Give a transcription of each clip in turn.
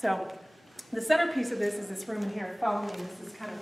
So the centerpiece of this is this room in here. Follow me. This is kind of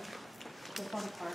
the fun part.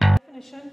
Definition,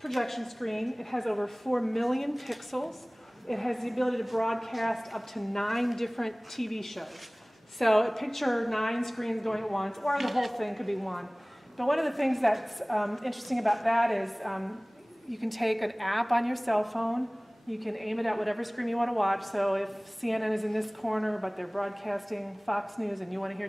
projection screen. It has over 4 million pixels. It has the ability to broadcast up to nine different TV shows. So a picture nine screens going at once, or the whole thing could be one. But one of the things that's um, interesting about that is um, you can take an app on your cell phone, you can aim it at whatever screen you want to watch. So if CNN is in this corner, but they're broadcasting Fox News and you want to hear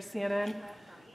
CNN,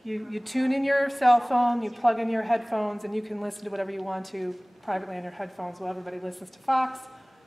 you, you tune in your cell phone, you plug in your headphones, and you can listen to whatever you want to privately on your headphones while everybody listens to Fox.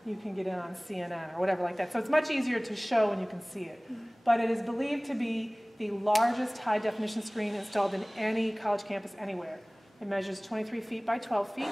You can get in on CNN or whatever like that. So it's much easier to show when you can see it. Mm-hmm. But it is believed to be the largest high definition screen installed in any college campus anywhere. It measures 23 feet by 12 feet.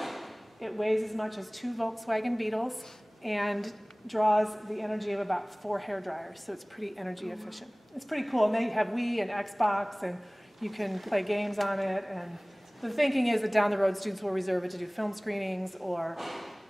It weighs as much as two Volkswagen Beetles and draws the energy of about four hair dryers, so it's pretty energy efficient. It's pretty cool, and they have Wii and Xbox, and you can play games on it, and the thinking is that down the road, students will reserve it to do film screenings, or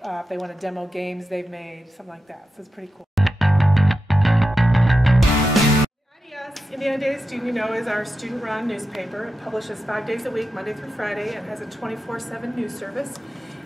uh, if they want to demo games they've made, something like that, so it's pretty cool. Indiana Daily Student, you know, is our student-run newspaper. It publishes five days a week, Monday through Friday, and has a 24-7 news service.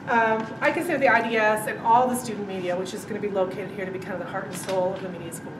Um, I consider the IDS and all the student media, which is going to be located here to be kind of the heart and soul of the media school.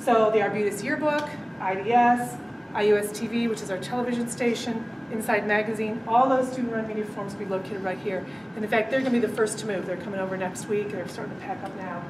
So the Arbutus Yearbook, IDS, IUS TV, which is our television station, Inside Magazine, all those student-run media forms will be located right here. And in fact, they're going to be the first to move. They're coming over next week, they're starting to pack up now.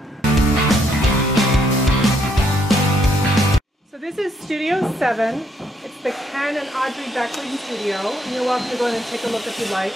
So this is Studio 7. It's the Ken and Audrey Beckley studio. And you're welcome to go in and take a look if you like.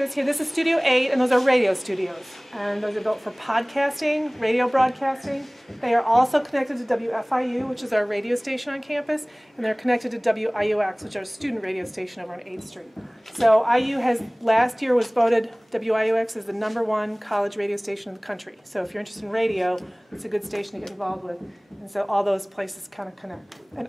Studios here. This is Studio 8, and those are radio studios. And those are built for podcasting, radio broadcasting. They are also connected to WFIU, which is our radio station on campus, and they're connected to WIUX, which is our student radio station over on 8th Street. So IU has, last year was voted, WIUX is the number one college radio station in the country. So if you're interested in radio, it's a good station to get involved with. And so all those places kind of connect. And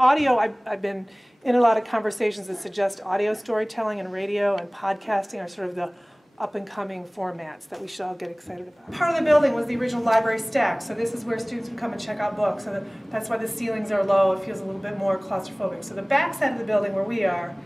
audio, I've, I've been in a lot of conversations that suggest audio storytelling and radio and podcasting are sort of the up and coming formats that we should all get excited about. Part of the building was the original library stack, so this is where students would come and check out books. So that's why the ceilings are low, it feels a little bit more claustrophobic. So the back side of the building where we are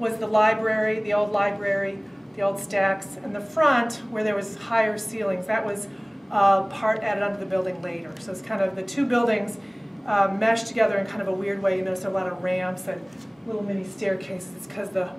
was the library, the old library, the old stacks, and the front where there was higher ceilings, that was uh, part added onto the building later. So it's kind of the two buildings uh, meshed together in kind of a weird way. You notice a lot of ramps and little mini staircases. Because the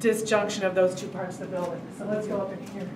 disjunction of those two parts of the building. So let's go up in here.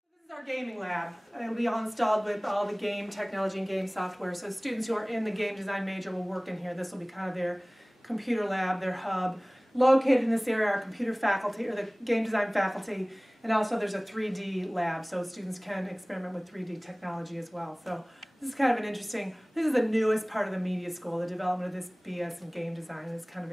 This is our gaming lab. It'll be all installed with all the game technology and game software. So students who are in the game design major will work in here. This will be kind of their computer lab, their hub. Located in this area are computer faculty, or the game design faculty, and also there's a 3D lab, so students can experiment with 3D technology as well. So this is kind of an interesting, this is the newest part of the media school, the development of this BS in game design is kind of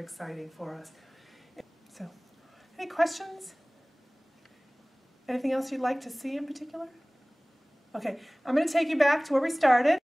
exciting for us. So, any questions? Anything else you'd like to see in particular? Okay, I'm going to take you back to where we started.